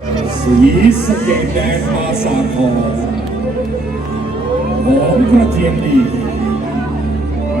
สีสเกดแดนมาสาทองหอมกระเทียมดี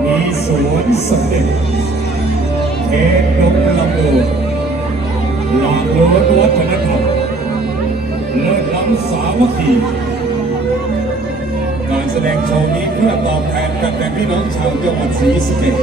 มีสวนสำเร็จเขตดงลำโดหลากเลิศวัฒนธรรมเลิศล้ำสามัคคีการแสดงโชว์นี้เพื่อตอบแทนกันแก่พี่น้องชาวจังหวัดศรีสะเกษ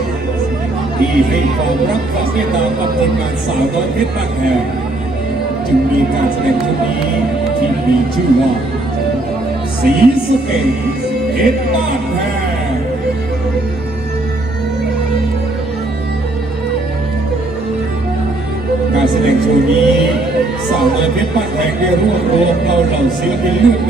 ที่ให้ความรักความเมตตากับผลงานสาวน้อยเพชรบ้านแพง จึงมีการแสดงชุดนี้ที่มีชื่อว่าสีสเกตเอ็ดบ้านแพร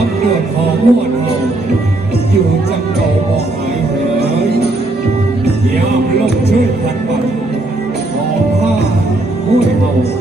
รับเดือดขอมวดเราอยู่จังเก่าบ่หายเหยยามลมช่วยพัดไปหอมผ้าห้วยเฮา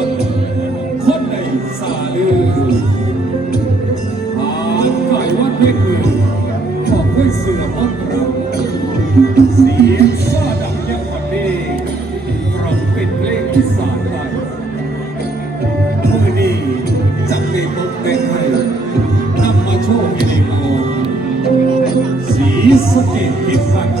สีสะเกตผิดพังเว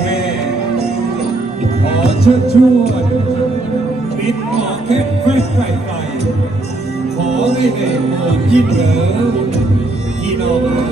ขอเชิญชวนมิตรหมอแค่แฟนไกลไกลขอให้ได้โปรดยิ่งเหลือพี่น้องเอ๋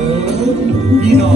ยพี่น้อง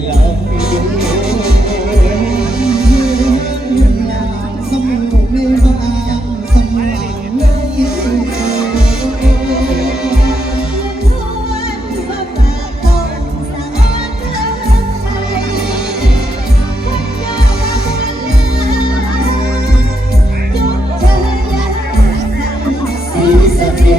เทพินที่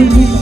คุณ